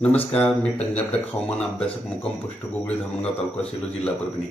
नमस्कार मी पंजाब डक हवामान अभ्यासक मुक्काम पोस्ट गोगळी धर्मगाव तालुका सेलू जिल्हा परभणी.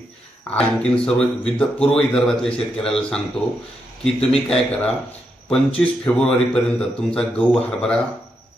आणखीन सर्व विद पूर्व विदर्भातल्या शेतकऱ्याला सांगतो की तुम्ही काय करा पंचवीस फेब्रुवारीपर्यंत तुमचा गहू हरभरा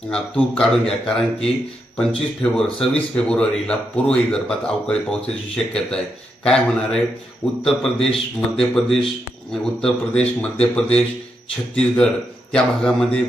तूप तूर काढून घ्या. कारण की पंचवीस फेब्रुवारी सव्वीस फेब्रुवारीला पूर्व विदर्भात अवकाळी पावसाची शक्यता आहे. काय होणार आहे? उत्तर प्रदेश मध्य प्रदेश उत्तर प्रदेश मध्य प्रदेश छत्तीसगड त्या भागामध्ये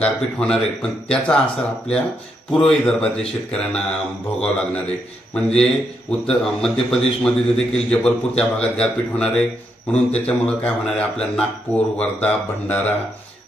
गारपीट होणार आहे पण त्याचा असर आपल्या पूर्व विदर्भातल्या शेतकऱ्यांना भोगावं लागणार आहे. म्हणजे उत्तर मध्य प्रदेशमध्ये देखील जबलपूर त्या भागात गारपीट होणार आहे. म्हणून त्याच्यामुळं काय होणार आहे? आपल्या नागपूर वर्धा भंडारा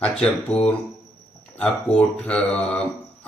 अचलपूर अकोट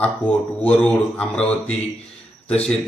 अकोट वरुड अमरावती तसेच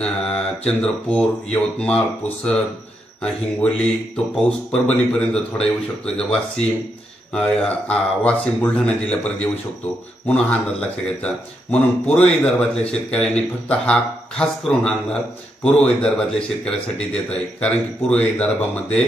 चंद्रपूर यवतमाळ पुसद हिंगोली तो पाऊस परभणीपर्यंत थोडा येऊ शकतो. वाशिम वाशिम बुलढाणा जिल्ह्यापर्यंत येऊ शकतो. म्हणून हा अंदाज लक्षात घ्यायचा. म्हणून पूर्व विदर्भातल्या शेतकऱ्यांनी फक्त हा खास करून हा अंदाज पूर्व विदर्भातल्या शेतकऱ्यासाठी देत आहे. कारण की पूर्व विदर्भामध्ये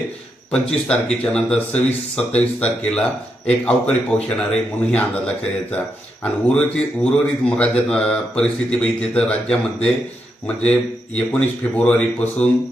पंचवीस तारखेच्या नंतर सव्वीस सत्तावीस तारखेला एक अवकाळी पाऊस येणार आहे म्हणून ही अंदाज लक्षात घ्यायचा. आणि उर्वरित उर्वरित राज्यात परिस्थिती बघितली तर राज्यामध्ये म्हणजे एकोणीस फेब्रुवारीपासून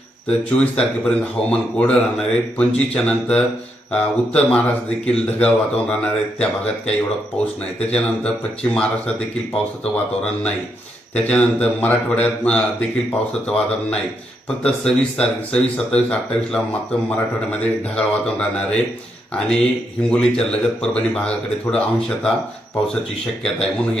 तर चोवीस तारखेपर्यंत हवामान कोरडं राहणार आहे. पंचवीसच्या नंतर उत्तर महाराष्ट्र देखील ढगाळ वातावरण राहणार आहे. त्या भागात काही एवढा पाऊस नाही. त्याच्यानंतर पश्चिम महाराष्ट्रात देखील पावसाचं वातावरण नाही. त्याच्यानंतर मराठवाड्यात देखील पावसाचं वातावरण नाही. फक्त सव्वीस तारीख सव्वीस सत्तावीस अठ्ठावीसला मात्र मराठवाड्यामध्ये ढगाळ वातावरण राहणार आहे. आणि हिंगोलीच्या लगत परभणी भागाकडे थोडं अंशतः पावसाची शक्यता आहे म्हणून हे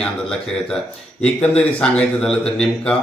अंदाज लक्षात घ्यायचा. एकंदरीत सांगायचं झालं तर नेमका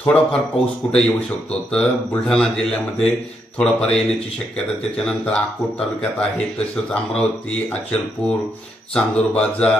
थोडाफार पाऊस कुठे येऊ शकतो? तर बुलढाणा जिल्ह्यामध्ये थोडाफार येण्याची शक्यता त्याच्यानंतर अकोट तालुक्यात आहे तसंच अमरावती अचलपूर चांदूरबाजा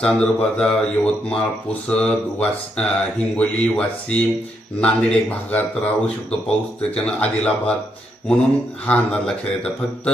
चांदूरबाजा यवतमाळ पुसद वास हिंगोली वाशिम नांदेड एक भागात राहू शकतो पाऊस. त्याच्यानं आदिलाबाद म्हणून हा अंदाज लक्षात येतो. फक्त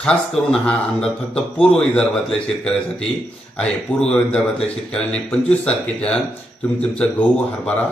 खास करून हा अंदाज फक्त पूर्व विदर्भातल्या शेतकऱ्यासाठी आहे. पूर्व विदर्भातल्या शेतकऱ्यांनी पंचवीस तारखेच्या तुम्ही तुमचा गहू हरभरा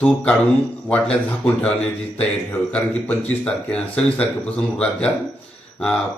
तूर काढून वाटल्यात झाकून ठेवण्याची तयारी ठेवावी. कारण की पंचवीस तारखे सव्वीस तारखेपासून राज्यात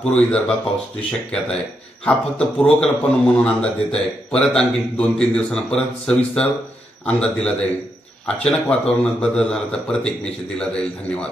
पूर्व विदर्भात पावसाची शक्यता आहे. हा फक्त पूर्वकल्पना म्हणून अंदाज देत आहे. परत आणखी दोन तीन दिवसांना परत सविस्तर अंदाज दिला जाईल. अचानक वातावरणात बदल झाला तर परत एक मेसेज दिला जाईल. धन्यवाद.